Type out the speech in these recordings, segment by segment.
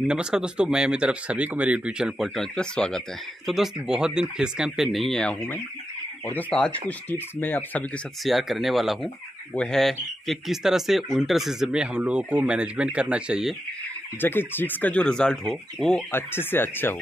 नमस्कार दोस्तों, मैं मेरी तरफ़ सभी को मेरे यूट्यूब चैनल पोल्टॉन्च पर स्वागत है। तो दोस्त, बहुत दिन फेस कैंप पे नहीं आया हूँ मैं। और दोस्तों, आज कुछ टिप्स मैं आप सभी के साथ शेयर करने वाला हूँ। वो है कि किस तरह से विंटर सीज़न में हम लोगों को मैनेजमेंट करना चाहिए जाकि चीक्स का जो रिज़ल्ट हो, वो अच्छे से अच्छा हो।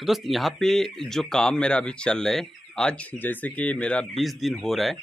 तो दोस्त, यहाँ पर जो काम मेरा अभी चल रहा है, आज जैसे कि मेरा बीस दिन हो रहा है,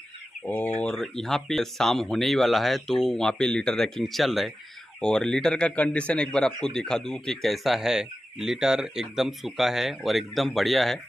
और यहाँ पर शाम होने ही वाला है तो वहाँ पर लीटर रैकिंग चल रहा है। और लीटर का कंडीशन एक बार आपको दिखा दूँ कि कैसा है। लीटर एकदम सूखा है और एकदम बढ़िया है।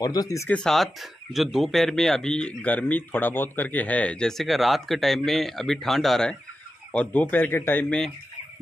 और दोस्त, इसके साथ जो दोपहर में अभी गर्मी थोड़ा बहुत करके है, जैसे कि रात के टाइम में अभी ठंड आ रहा है और दोपहर के टाइम में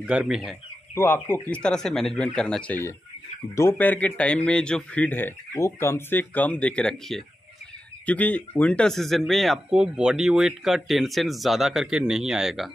गर्मी है। तो आपको किस तरह से मैनेजमेंट करना चाहिए? दोपहर के टाइम में जो फ़ीड है, वो कम से कम दे के रखिए। क्योंकि विंटर सीज़न में आपको बॉडी वेट का टेंशन ज़्यादा करके नहीं आएगा।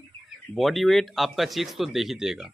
बॉडी वेट आपका चीक्स तो दे ही देगा।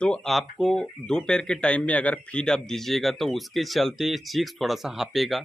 तो आपको दोपहर के टाइम में अगर फ़ीड आप दीजिएगा तो उसके चलते चीक्स थोड़ा सा हाँपेगा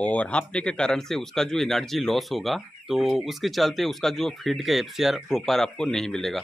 और हाँपने के कारण से उसका जो एनर्जी लॉस होगा तो उसके चलते उसका जो फ़ीड का एफ़ प्रॉपर आपको नहीं मिलेगा।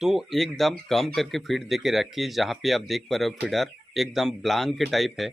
तो एकदम कम करके फ़ीड दे के रखिए, जहाँ पे आप देख पा रहे हो फीडर एकदम ब्लांक के टाइप है।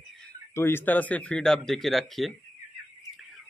तो इस तरह से फ़ीड आप दे के रखिए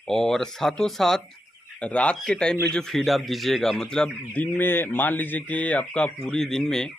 और साथों साथ रात के टाइम में जो फ़ीड आप दीजिएगा मतलब दिन में मान लीजिए कि आपका पूरी दिन में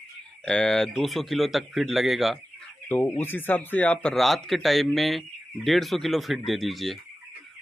दो सौ किलो तक फ़ीड लगेगा तो उस हिसाब से आप रात के टाइम में डेढ़ सौ किलो फ़ीड दे दीजिए।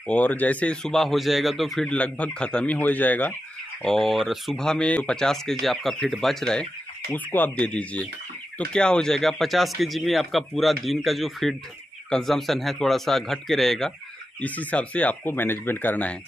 और जैसे ही सुबह हो जाएगा तो फ़ीड लगभग ख़त्म ही हो जाएगा और सुबह में पचास के जी आपका फ़ीड बच रहा है, उसको आप दे दीजिए। तो क्या हो जाएगा, पचास के जी में आपका पूरा दिन का जो फ़ीड कंजम्पशन है थोड़ा सा घट के रहेगा, इस हिसाब से आपको मैनेजमेंट करना है।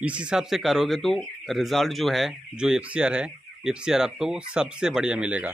इस हिसाब से करोगे तो रिज़ल्ट जो है, जो एफसीआर है एफसीआर आपको सबसे बढ़िया मिलेगा।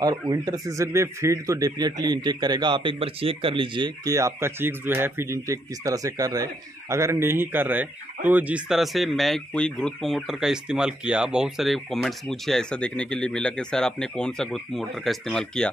और विंटर सीज़न में फ़ीड तो डेफिनेटली इंटेक करेगा। आप एक बार चेक कर लीजिए कि आपका चीक्स जो है फ़ीड इंटेक किस तरह से कर रहे अगर नहीं कर रहे तो जिस तरह से मैं कोई ग्रोथ प्रमोटर का इस्तेमाल किया, बहुत सारे कमेंट्स मुझे ऐसा देखने के लिए मिला कि, सर, आपने कौन सा ग्रोथ प्रमोटर का इस्तेमाल किया?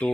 तो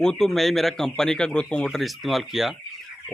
वो तो मैं, मेरा कंपनी का ग्रोथ प्रमोटर इस्तेमाल किया।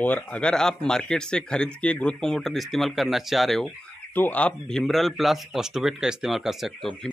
और अगर आप मार्केट से ख़रीद के ग्रोथ प्रमोटर इस्तेमाल करना चाह रहे हो तो आप भीमरल प्लस ऑस्टोवेट का इस्तेमाल कर सकते हो।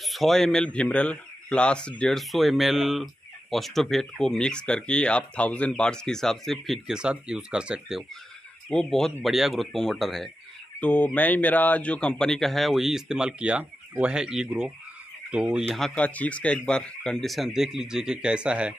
सौ एम एल भीमरल प्लस डेढ़ सौ एम एल ऑस्टोवेट को मिक्स करके आप थाउज़ेंड बार्स के हिसाब से फ़ीड के साथ यूज़ कर सकते हो। वो बहुत बढ़िया ग्रोथ प्रमोटर है। तो मैं मेरा जो कंपनी का है वही इस्तेमाल किया। वो है ई ग्रो तो यहाँ का चीक्स का एक बार कंडीशन देख लीजिए कि कैसा है।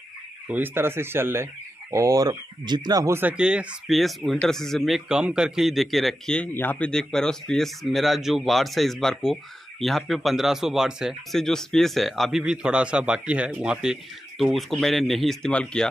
तो इस तरह से चल रहा है। और जितना हो सके स्पेस विंटर सीज़न में कम करके ही दे के रखिए। यहाँ पे देख पा रहे हो स्पेस मेरा जो वार्ड्स है इस बार को, यहाँ पे 1500 वार्ड्स है। से जो स्पेस है, अभी भी थोड़ा सा बाकी है वहाँ पे तो उसको मैंने नहीं इस्तेमाल किया।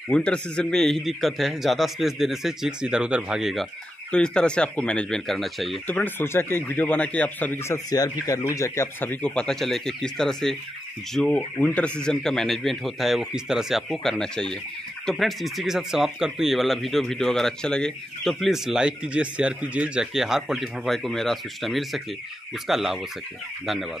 विंटर सीज़न में यही दिक्कत है, ज़्यादा स्पेस देने से चिक्स इधर उधर भागेगा। तो इस तरह से आपको मैनेजमेंट करना चाहिए। तो फ्रेंड सोचा कि एक वीडियो बना के आप सभी के साथ शेयर भी कर लूँ, जाके आप सभी को पता चले कि किस तरह से जो विंटर सीज़न का मैनेजमेंट होता है, वो किस तरह से आपको करना चाहिए। तो फ्रेंड्स इसी के साथ समाप्त करती हूँ ये वाला वीडियो वीडियो अगर अच्छा लगे तो प्लीज़ लाइक कीजिए शेयर कीजिए, जाके हर पॉलिटी को मेरा सूचना मिल सके, उसका लाभ हो सके। धन्यवाद।